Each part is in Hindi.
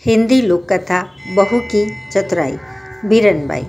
हिंदी लोक कथा बहू की चतुराई, बीरनबाई।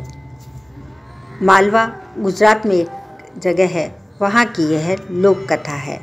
मालवा, गुजरात में एक जगह है, वहाँ की यह लोक कथा है।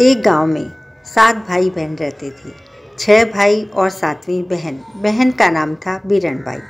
एक गाँव में सात भाई बहन रहते थे, छह भाई और सातवीं बहन। बहन का नाम था बीरनबाई।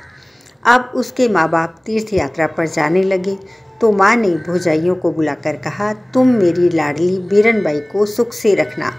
अब उसके माँ बाप तीर्थ यात्रा पर जाने लगे तो माँ ने भोजाइयों को बुलाकर कहा, तुम मेरी लाडली बीरनबाई को सुख से रखना।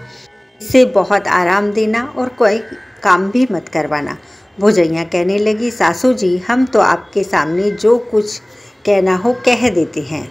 इसे बहुत आराम देना और कोई काम भी मत करवाना। भोजैया कहने लगी सासू जी हम तो आपके सामने जो कुछ कहना हो कह देते हैं।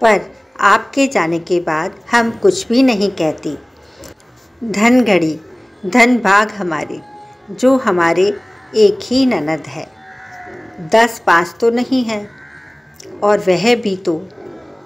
पर आपके जाने के बाद हम कुछ भी नहीं कहती। धन घड़ी धन भाग हमारे, जो हमारे एक ही ननद है। दस पाँच तो नहीं है, और वह भी तो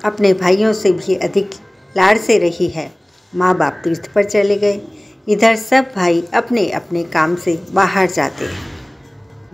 अपने भाइयों से भी अधिक लाड़ से रही है। माँ बाप तीर्थ पर चले गए। इधर सब भाई अपने अपने काम से बाहर जाते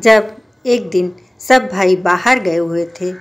जब एक दिन सब भाई बाहर गए हुए थे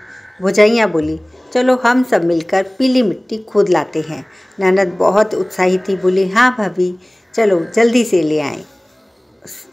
भुजाइयाँ बोली, चलो हम सब मिलकर पीली मिट्टी खोद लाते हैं। ननद बहुत उत्साहित थी, बोली हाँ भाभी, चलो जल्दी से ले आए।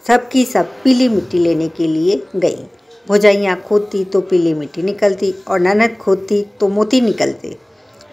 सबकी सब पीली मिट्टी लेने के लिए गई। भुजाइयाँ खोदती तो पीली मिट्टी निकलती और ननद खोदती तो मोती निकलते।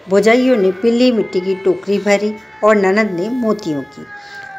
भुजाइयों ने पीली मिट्टी की टोकरी भरी और ननद ने मोतियों की।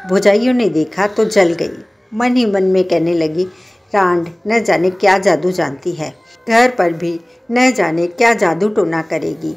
भुजाइयों ने देखा तो जल गई। मन ही मन में कहने लगी, रांड, न जाने क्या जादू जानती है। घर पर भी न जाने क्या जादू टोना करेगी।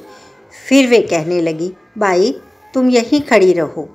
फिर वे कहने लगी भाई तुम यहीं खड़ी रहो।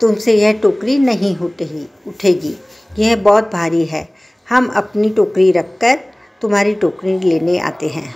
तुमसे यह टोकरी नहीं उठेगी उठेगी। यह बहुत भारी है। हम अपनी टोकरी रखकर तुम्हारी टोकरी लेने आते हैं।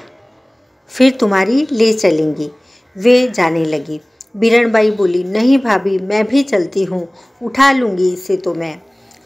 फिर तुम्हारी ले चलेंगी। वे जाने लगी। बीरणबाई बोली, नहीं भाभी, मैं भी चलती हूँ, उठा लूँगी इसे तो मैं।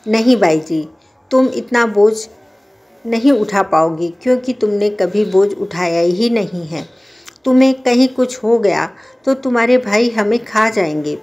नहीं बाई जी तुम इतना बोझ नहीं उठा पाओगी, क्योंकि तुमने कभी बोझ उठाया ही नहीं है। तुम्हें कहीं कुछ हो गया तो तुम्हारे भाई हमें खा जाएँगे।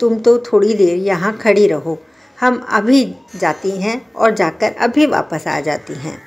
तुम तो थोड़ी देर यहाँ खड़ी रहो। हम अभी जाती हैं और जाकर अभी वापस आ जाती हैं।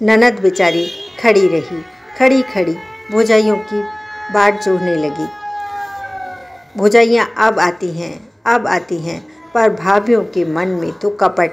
ननद बेचारी खड़ी रही खड़ी खड़ी भोजाइयों की बाट जोड़ने लगी। भुजाइयाँ अब आती हैं, अब आती हैं, पर भाभीियों के मन में तो कपट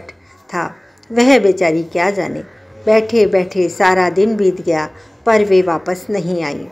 था। वह बेचारी क्या जाने? बैठे बैठे सारा दिन बीत गया, पर वे वापस नहीं आई।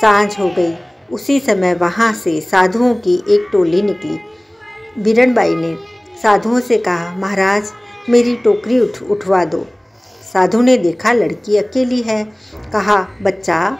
साँझ हो गई। उसी समय वहाँ से साधुओं की एक टोली निकली। बीरनबाई ने साधुओं से कहा, महाराज, मेरी टोकरी उठ, उठवा दो। साधु ने देखा, लड़की अकेली है। कहा, बच्चा,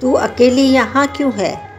तू अकेली यहाँ क्यों है?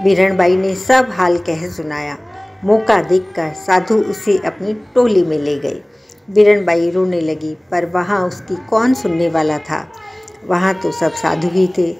बीरणबाई ने सब हाल कह सुनाया। मौका देखकर साधु उसे अपनी टोली में ले गए। बीरणबाई रोने लगी, पर वहाँ उसकी कौन सुनने वाला था? वहाँ तो सब साधु ही थे।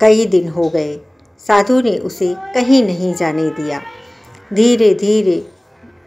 कई दिन हो गए। साधु ने उसे कहीं नहीं जाने दिया। धीरे धीरे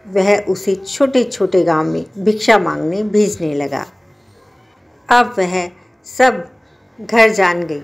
वह उसे छोटे छोटे गाँव में भिक्षा मांगने भेजने लगा। अब वह सब घर जान गई।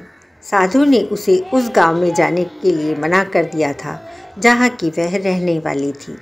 साधु ने उसे उस गाँव में जाने के लिए मना कर दिया था, जहाँ की वह रहने वाली थी।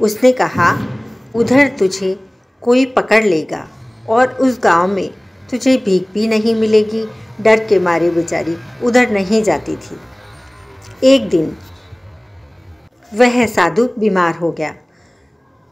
उसने कहा, उधर तुझे कोई पकड़ लेगा और उस गाँव में तुझे भीख भी नहीं मिलेगी। डर के मारे बेचारी उधर नहीं जाती थी। एक दिन वह साधु बीमार हो गया।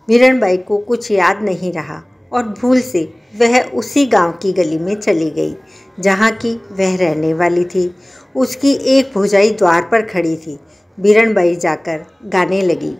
बीरणबाई को कुछ याद नहीं रहा। और भूल से वह उसी गाँव की गली में चली गई, जहाँ की वह रहने वाली थी। उसकी एक भुजाई द्वार पर खड़ी थी। बीरणबाई जाकर गाने लगी,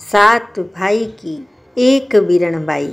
सात भाई की एक बीरणबाई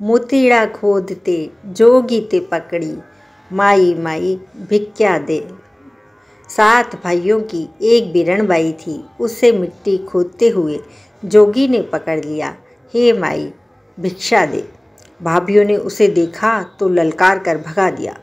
मोतीड़ा खोदते, जोगी ते पकड़ी, माई माई भिक्या दे। सात भाइयों की एक बीरणबाई थी। उसे मिट्टी खोदते हुए जोगी ने पकड़ लिया। हे माई भिक्षा दे। भाभीियों ने उसे देखा तो ललकार कर भगा दिया।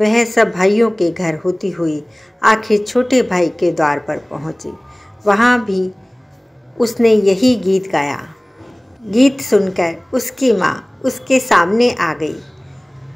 वह सब भाइयों के घर होती हुई आखिर छोटे भाई के द्वार पर पहुँची। वहाँ भी उसने यही गीत गाया। गीत सुनकर उसकी माँ उसके सामने आ गई।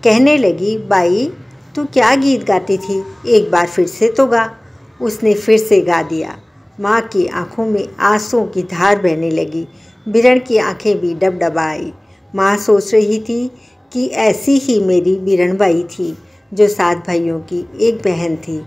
कहने लगी, बाई, तू क्या गीत गाती थी? एक बार फिर से तो गा। उसने फिर से गा दिया। माँ की आँखों में आंसुओं की धार बहने लगी। बिरण की आँखें भी डबडबाई। माँ सोच रही थी कि ऐसी ही मेरी बिरणबाई थी, जो सात भाइयों की एक बहन थी।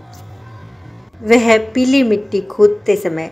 वह पीली मिट्टी खोदते समय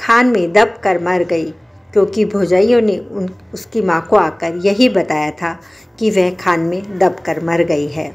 खान में दब कर मर गई, क्योंकि भोजाइयों ने उन, उसकी माँ को आकर यही बताया था कि वह खान में दब कर मर गई है।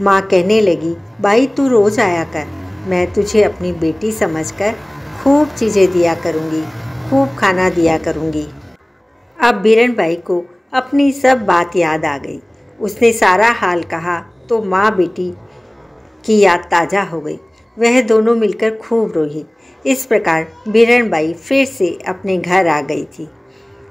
माँ कहने लगी, भाई, तू रोज़ आया कर। मैं तुझे अपनी बेटी समझकर खूब चीज़ें दिया करूँगी। खूब खाना दिया करूँगी। अब बीरन भाई को अपनी सब बात याद आ गई। उसने सारा हाल कहा तो माँ बेटी की याद ताज़ा हो गई। वह दोनों मिलकर खूब रोही इस प्रकार बीरण बाई फिर से अपने घर आ गई थी।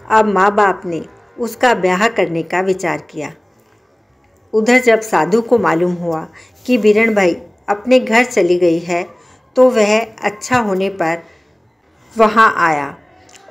अब माँ बाप ने उसका ब्याह करने का विचार किया। उधर जब साधु को मालूम हुआ कि बीरण भाई अपने घर चली गई है तो वह अच्छा होने पर वहाँ आया।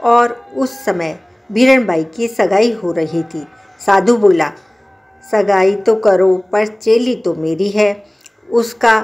और उस समय बीरण बाई की सगाई हो रही थी। साधु बोला, सगाई तो करो, पर चेली तो मेरी है। उसका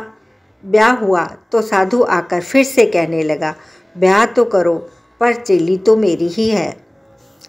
ब्याह हुआ तो साधु आकर फिर से कहने लगा, ब्याह तो करो, पर चेली तो मेरी ही है।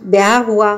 ब्याह हुआ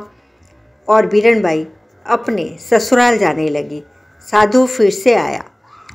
और बीरनबाई अपने ससुराल जाने लगी। साधु फिर से आया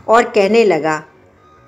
और कहने लगा,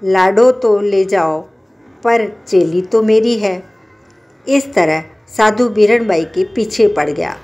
लाडो तो ले जाओ, पर चेली तो मेरी है। इस तरह साधु बीरनबाई के पीछे पड़ गया।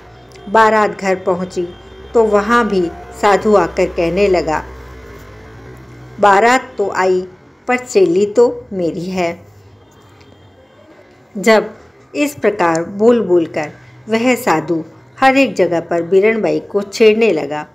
बारात घर पहुँची तो वहाँ भी साधु आकर कहने लगा, बारात तो आई, पर चेली तो मेरी है। जब इस प्रकार बोल बोल कर वह साधु हर एक जगह पर बीरणबाई को छेड़ने लगा,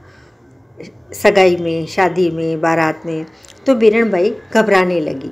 सगाई में, शादी में, बारात में तो बीरणबाई घबराने लगी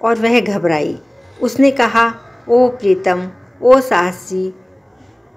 और वह घबराई। उसने कहा ओ प्रीतम, ओ साहस,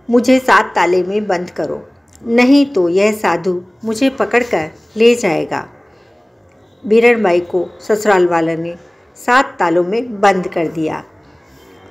मुझे सात ताले में बंद करो। नहीं तो यह साधु मुझे पकड़कर ले जाएगा। बीरणबाई को ससुराल वालों ने सात तालों में बंद कर दिया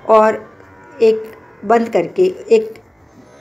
और एक बंद करके एक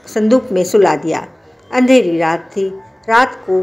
संदूक में सुला दिया। अंधेरी रात थी। रात को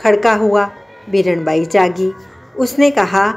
खड़का हुआ बीरणबाई जागी। उसने कहा,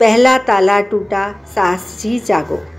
पहला ताला टूटा सास जी जागो।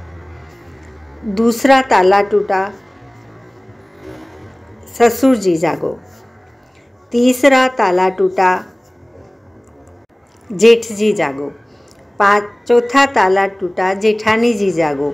दूसरा ताला टूटा। ससुर जी जागो। तीसरा ताला टूटा। जेठ जी जागो। पाँच, चौथा ताला टूटा। जेठानी जी जागो।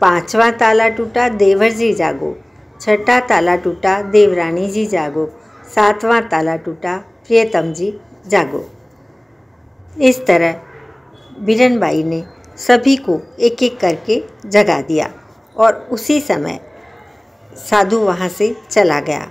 पांचवा ताला टूटा। देवर जी जागो। छठा ताला टूटा। देवरानी जी जागो। सातवां ताला टूटा। प्रियतम जी जागो। इस तरह बीरनबाई ने सभी को एक एक करके जगा दिया। और उसी समय साधु वहाँ से चला गया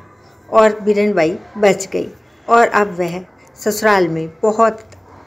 और बीरनबाई बच गई। और अब वह ससुराल में बहुत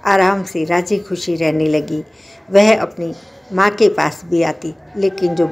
आराम से राज़ी खुशी रहने लगी। वह अपनी माँ के पास भी आती, लेकिन जो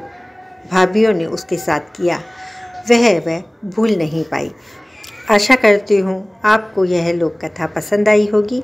भाभीियों ने उसके साथ किया, वह वह भूल नहीं पाई। आशा करती हूँ आपको यह लोक कथा पसंद आई होगी।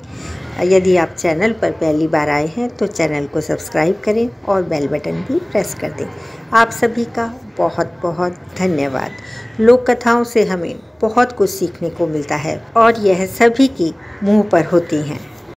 यदि आप चैनल पर पहली बार आए हैं तो चैनल को सब्सक्राइब करें और बेल बटन भी प्रेस कर दें। आप सभी का बहुत बहुत धन्यवाद। लोक कथाओं से हमें बहुत कुछ सीखने को मिलता है और यह सभी की मुँह पर होती हैं।